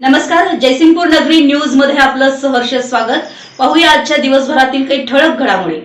नमस्कार जयसिंगपूर नगरी न्यूजमध्ये आपलं सहर्ष स्वागत. पाहूया आजच्या दिवसभरातील काही ठळक घडामोडी.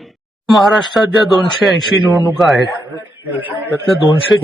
महाराष्ट्रात ज्या दोनशे ऐंशी निवडणुका आहेत त्यातल्या दोनशे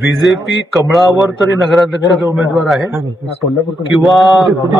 बीजेपी कमळावर तरी नगराध्यक्षाचा उमेदवार आहे किंवा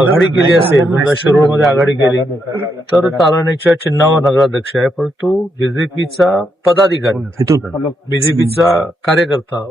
आघाडी केली असेल समजा शिरोळमध्ये आघाडी केली तर ताराणीच्या चिन्हावर नगराध्यक्ष आहे परंतु बीजेपीचा पदाधिकारी बीजेपीचा कार्यकर्ता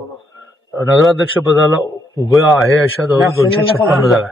नगराध्यक्ष पदाला उभा आहे अशा जवळ दोनशे छप्पन्न जागा.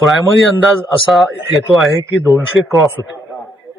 प्रायमरी अंदाज असा येतो आहे की दोनशे क्रॉस होते.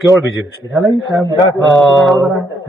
केवळ बीजेपी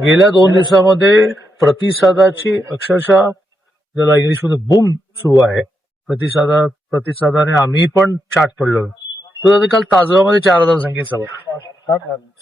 गेल्या दोन दिवसामध्ये प्रतिसादाची अक्षरशः ज्याला इंग्लिशमध्ये बूम सुरू आहे. प्रतिसादा प्रतिसादाने आम्ही पण चाट पडलो. तो आता काल तासगावमध्ये चार हजार संख्येत सभा.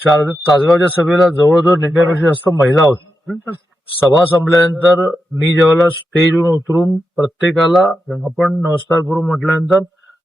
चार हजार तासगावच्या सभेला जवळजवळ निम्म्यापेक्षा जास्त महिला होत्या. सभा संपल्यानंतर मी ज्यावेळेला स्टेजवरून उतरून प्रत्येकाला आपण नमस्कार करू म्हटल्यानंतर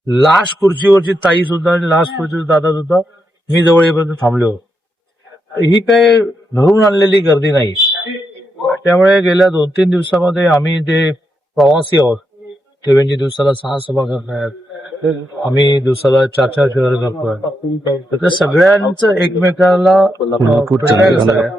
लास्ट खुर्चीवरची ताई सुद्धा आणि लास्ट खुर्चीवर दादा सुद्धा मी जवळ येईपर्यंत थांबले होते. ही काय घरून आणलेली गर्दी नाही. त्यामुळे गेल्या दोन तीन दिवसामध्ये आम्ही जे प्रवासी आहोत ते दिवसाला सहा सभा करतायत आम्ही दिवसाला चार चार शहर करतोय तर त्या सगळ्यांचं एकमेकाला?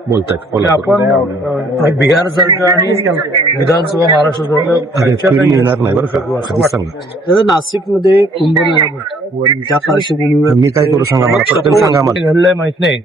बोलतात आपण बिहार सारखं आणि विधानसभा महाराष्ट्र सारखं येणार नाही बरं का? असं कधीच वाटतं. सांगा. त्याचं नाशिकमध्ये कुंभमेळा त्या पार्श्वभूमीवर मी काय करू सांगा मला? सांगा मला. घडलंय माहीत नाही.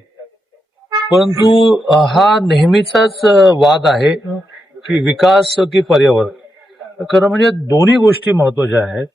परंतु हा नेहमीचाच वाद आहे की विकास की पर्यावरण. खरं म्हणजे दोन्ही गोष्टी महत्त्वाच्या आहेत.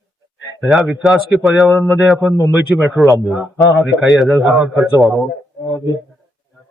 ह्या विकास की पर्यावरणमध्ये आपण मुंबईची मेट्रो लांबू आणि काही हजार खर्च वाढवू.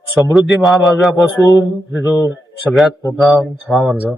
समृद्धी महामार्गापासून जो सगळ्यात मोठा महामार्ग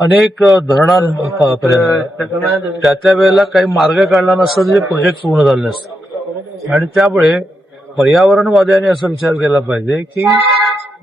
अनेक धरणांपर्यंत त्या त्या वेळेला काही मार्ग काढला नसता जे प्रोजेक्ट पूर्ण झाले नसते. आणि त्यामुळे पर्यावरणवाद्यांनी असा विचार केला पाहिजे की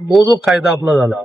तो जो कायदा आपला झाला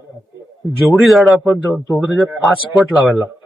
जेवढी झाडं आपण तो- तेवढं त्याचे पाच पट लावायला लागतं.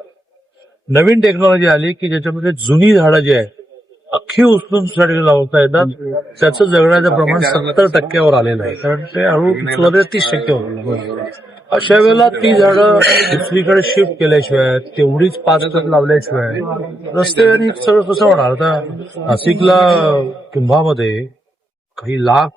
नवीन टेक्नॉलॉजी आली की ज्याच्यामध्ये जुनी झाडं जी आहेत अख्खी उचलून साठी लावता येतात. त्याचं जगण्याचं प्रमाण सत्तर टक्क्यावर आलेलं आहे. कारण ते हळू सुरुवातीला तीस टक्के अशा वेळेला ती झाडं दुसरीकडे शिफ्ट केल्याशिवाय तेवढीच पाच टक्के लावल्याशिवाय रस्ते आणि सगळं कसं होणार? आता नाशिकला कुंभामध्ये काही लाख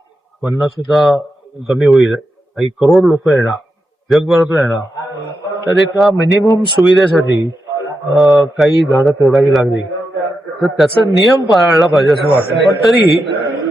पन्नास सुद्धा कमी होईल. काही करोड लोक येणार. जगभरातून येणार. तर एका मिनिमम सुविधेसाठी काही झाडं तोडावी लागली. तर त्याचा नियम पाळला पाहिजे असं वाटतं. पण तरी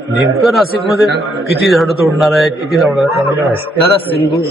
नेमकं नाशिकमध्ये किती झाडं तोडणार आहे किती माहिती. दादा सिंधू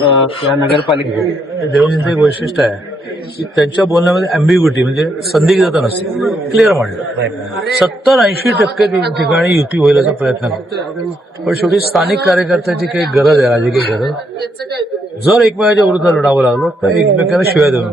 देवजींचं एक वैशिष्ट्य आहे. की त्यांच्या बोलण्यामध्ये अँबिग्युटी म्हणजे संदिग्धता नसते. क्लिअर म्हणलं सत्तर ऐंशी टक्के ठिकाणी युती होईल असा प्रयत्न करतो पण शेवटी स्थानिक कार्यकर्त्याची काही गरज आहे राजकीय गरज. जर एकमेकाच्या विरुद्ध लढावं लागलं तर एकमेकांना शिवाय देऊ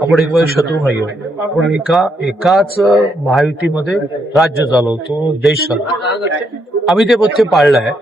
आपण एकमेक शत्रू नाही आहोत. आपण एका एकाच महायुतीमध्ये राज्य चालवतो देश चालवतो. आम्ही ते पथ्य पाळलं आहे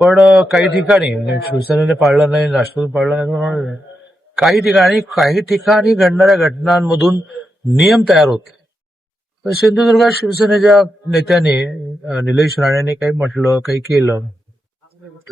पण काही ठिकाणी म्हणजे शिवसेनेने पाळलं नाही राष्ट्रवादी पाळलं नाही. काही ठिकाणी काही ठिकाणी घडणाऱ्या घटनांमधून नियम तयार होते तर सिंधुदुर्गात शिवसेनेच्या नेत्याने निलेश राणेने काही म्हटलं काही केलं.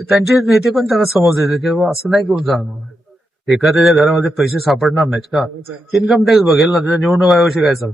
त्यांचे नेते पण त्यांना समज देते की बाबा असं नाही करून सांगणार एका त्याच्या घरामध्ये पैसे सापडणार नाहीत का? इन्कम टॅक्स बघेल ना त्याच्या निवडणूक आयोगाशी काय चालू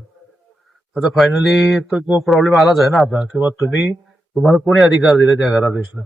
आता फायनली तो प्रॉब्लेम आलाच आहे ना आता किंवा तुम्ही तुम्हाला कोणी अधिकार दिले त्या घरादेशला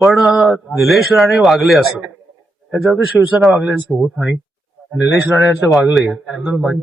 पण निलेश राणे वागले असं. त्याच्यावरती शिवसेना वागले सोबत होत नाही निलेश राणे यांचे वागले.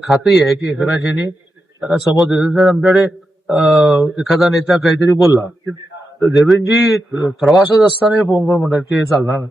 खात्री आहे की एकनाथजींनी त्यांना समोर दिले. आमच्याकडे एखादा नेता काहीतरी बोलला तर देवेंजी प्रवासात असताना फोन करून म्हणतात की चालणार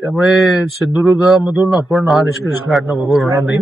त्यामुळे सिंधुदुर्गामधून आपण हा निष्कर्ष काढणं बरोबर होणार नाही.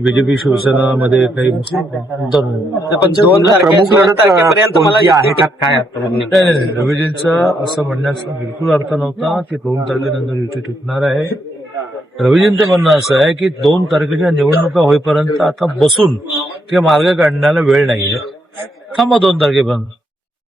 बीजेपी शिवसेनामध्ये काही. रविजींचा असं म्हणण्याचा बिलकुल अर्थ नव्हता. की दोन तारखेनंतर युती तुटणार आहे. रविजींचं म्हणणं असं आहे की दोन तारखेच्या निवडणुका होईपर्यंत आता बसून ते मार्ग काढण्याला वेळ नाहीये. थांबा दोन तारखेपर्यंत.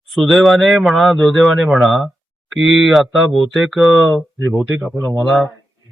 सुदैवाने म्हणा दुर्दैवाने म्हणा की आता बहुतेक म्हणजे बहुतेक आपण मला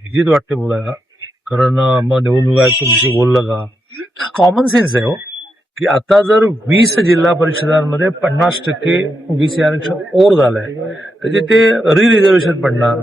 भीतीच वाटते बोलायला. कारण मग निवडणूक आयोग तुमची बोललं का? कॉमन सेन्स आहे हो. की आता जर वीस जिल्हा परिषदांमध्ये पन्नास टक्के ओबीसी आरक्षण ओर झालंय. त्याचे ते री रिझर्वेशन पडणार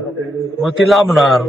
मग ती लांबणार.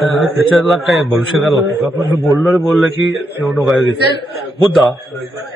तर त्याच्याला काय भविष्यकाळ लागतो? आपण बोलणार बोललं की निवडणूक आयोग येते. मुद्दा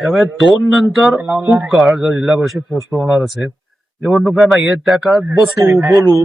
त्यामुळे दोन नंतर खूप काळ जर जिल्हा परिषद पोस्ट होणार असेल निवडणुका नाहीयेत. त्या काळात बसू बोलू.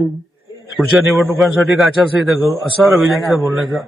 पुढच्या निवडणुकांसाठी एक आचारसंहिता करू असा रविजनच्या बोलण्याचा.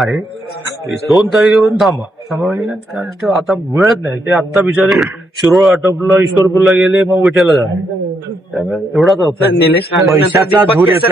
आहे दोन तारखेपर्यंत थांबा. थांबा म्हणजे काय? कारण ते आता मिळत नाही. ते आता बिचारे शिरोळ आटोपला ईश्वरपूरला गेले मग विट्याला जाणार. त्यामुळे एवढाच होता निलेश पैशाचा धूर येतो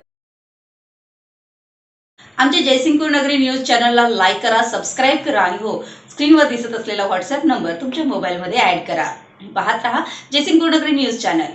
आमच्या जयसिंगपूर नगरी न्यूज चॅनलला लाईक करा सबस्क्राईब करा आणि हो स्क्रीनवर दिसत असलेला व्हॉट्सअप नंबर तुमच्या मोबाईलमध्ये ऍड करा. पाहत रहा जयसिंगपूर नगरी न्यूज चॅनल.